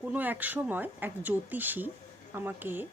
কোনো এক সময় এক জ্যোতিষী আমাকে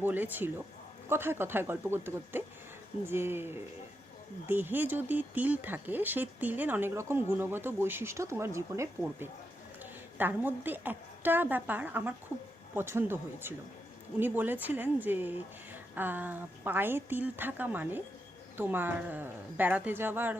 বলেছিল, কথায় কথায় গল্প করতে করতে যে দেহে যদি তিল থাকে, সেই তিলের অনেক রকম গুণগত বৈশিষ্ট্য তোমার জীবনে পড়বে। তার মধ্যে একটা ব্যাপার আমার খুব পছন্দ হয়েছিল। উনি বলেছিলেন যে পায়ে তিল থাকা মানে তোমার বেড়াতে যাওয়ার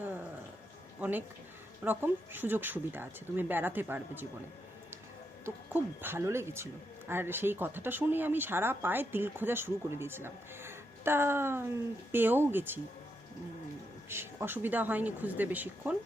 অনেক রকম সুযোগ সুবিধা আছে। তুমি বেড়াতে পারবে জীবনে। তো খুব ভালো লেগেছিল। আর সেই কথাটা শুনে আমি সারা পায়ে তিল খোঁজা শুরু করে দিয়েছিলাম। তা পেয়েও গেছি। অসুবিধা হয়নি খুঁজতে বেশিক্ষণ।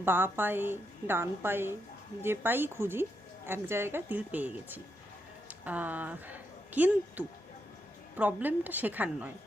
বা পায়ে, ডান পায়ে যে পাই খুঁজি, এক জায়গায় তিল পেয়ে গেছি। কিন্তু প্রবলেমটা সেখানে নয়।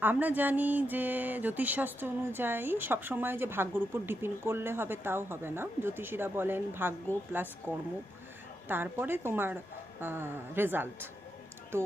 আমরা জানি যে জ্যোতিষশাস্ত্র অনুযায়ী সবসময় যে ভাগ্যর উপর ডিপেন্ড করলে হবে তাও হবে না। জ্যোতিষীরা বলেন ভাগ্য প্লাস কর্ম। তারপরে তোমার রেজাল্ট তো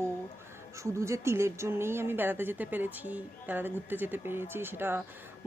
শুধু যে তিলের জন্যেই আমি বেড়াতে যেতে পেরেছি, বেড়াতে ঘুরতে যেতে পেরেছি, সেটা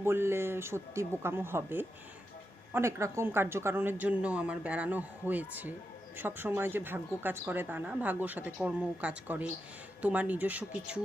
বললে সত্যি বোকামো হবে। অনেক রকম কার্যকারণের জন্য আমার বেড়ানো হয়েছে। সব সময় যে ভাগ্য কাজ করে তা না, ভাগ্যর সাথে কর্মও কাজ করে, তোমার নিজস্ব কিছু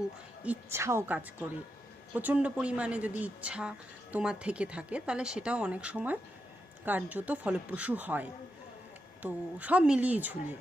ইচ্ছাও কাজ করে। প্রচণ্ড পরিমাণে যদি ইচ্ছা তোমার থেকে থাকে, তাহলে সেটাও অনেক সময় কার্যত ফলপ্রসূ হয়। তো সব মিলিয়ে ঝুলিয়ে।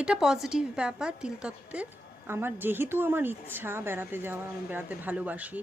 এটা পজিটিভ ব্যাপার তিলতত্ত্বের। আমার যেহেতু আমার ইচ্ছা বেড়াতে যাওয়া, আমি বেড়াতে ভালোবাসি,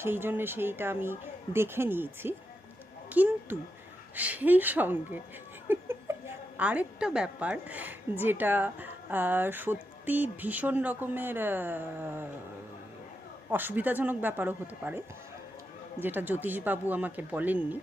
সেই জন্য সেইটা আমি দেখে নিয়েছি। কিন্তু সেই সঙ্গে আরেকটা ব্যাপার যেটা সত্যি ভীষণ রকমের অসুবিধাজনক ব্যাপারও হতে পারে, যেটা জ্যোতিষবাবু আমাকে বলেননি।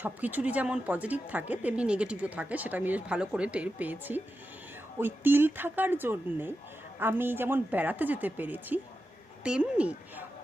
সব কিছুরই যেমন পজিটিভ থাকে, তেমনি নেগেটিভও থাকে, সেটা আমি বেশ ভালো করে টের পেয়েছি। ওই তিল থাকার জন্যে আমি যেমন বেড়াতে যেতে পেরেছি, তেমনি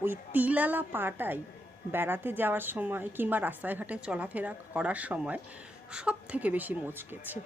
ওই তিলালা পাটাই বেড়াতে যাওয়ার সময় কিংবা রাস্তায় ঘাটে চলাফেরা করার সময় সব থেকে বেশি মুচকেছে।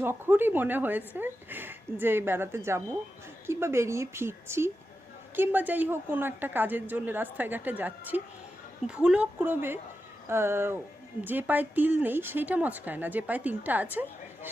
যখনই মনে হয়েছে যে বেড়াতে যাব কিংবা বেরিয়ে ফিরছি, কিংবা যাই হোক কোনো একটা কাজের জন্য রাস্তায় ঘাটে যাচ্ছি ভুলক্রমে যে পায়ে তিল নেই সেইটা মচকায় না, যে পায়ে তিলটা আছে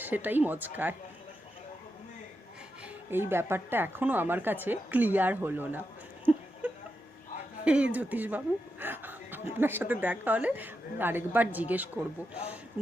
সেটাই মচকায়। এই ব্যাপারটা এখনও আমার কাছে ক্লিয়ার হলো না। এই জ্যোতিষবাবু, আপনার সাথে দেখা হলে আরেকবার জিজ্ঞেস করব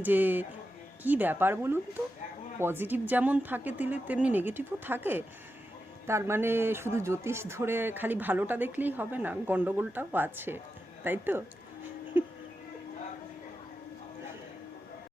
যে, কি ব্যাপার বলুন তো? পজিটিভ যেমন থাকে তিলে, তেমনি নেগেটিভও থাকে। তার মানে শুধু জ্যোতিষ ধরে খালি ভালোটা দেখলেই হবে না, গন্ডগোলটাও আছে। তাই তো?